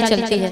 शादी चलती है।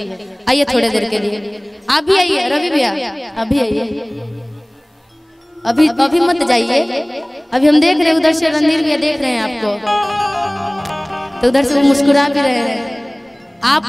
आइए थोड़ी देर के लिए। आप भी आइए रवि भैया। अभी आइए। अभी अभी मत जाइए। अभी हम देख रहे हैं उधर से रणधीर भैया देख रहे हैं आपको। तो उधर से वो मुस्कुरा भी रहे हैं। आप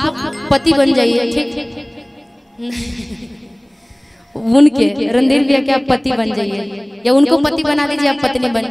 पति बन जाइए ठीक? उनके रणधीर भैया के आप पति बन जाइए। या उनको पति बना दीजिए आप पत्नी बन।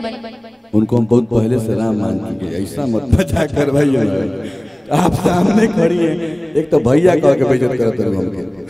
उनको हम बहुत पहले से राम मान हैं। ऐसा मत मज़ाक करवाइए ना। आप सामने खड़ी हैं। एक तो भैया कह के बेइज्जत करत रहो हमके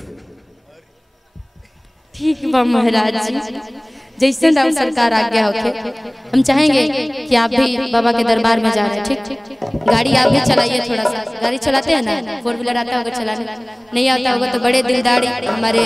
ठीक बा महाराज जी। जैसे राम सरकार आज्ञा होके हम चाहेंगे कि आप भी बाबा के दरबार में जा रहे हैं ठीक? गाड़ी आप भी चलाइए थोड़ा सा। गाड़ी चलाते हैं ना? फोर व्हीलर आता होगा चलाने। नहीं आता होगा तो बड़े दिलदारी हमारे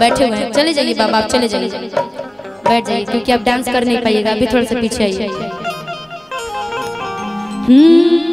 बैठे हुए हैं। चले जाइए बाबा, आप चले जाइए। बैठ जाइए, क्योंकि आप डांस कर नहीं पाइएगा। अभी थोड़ा सा पीछे आइए। हम्म।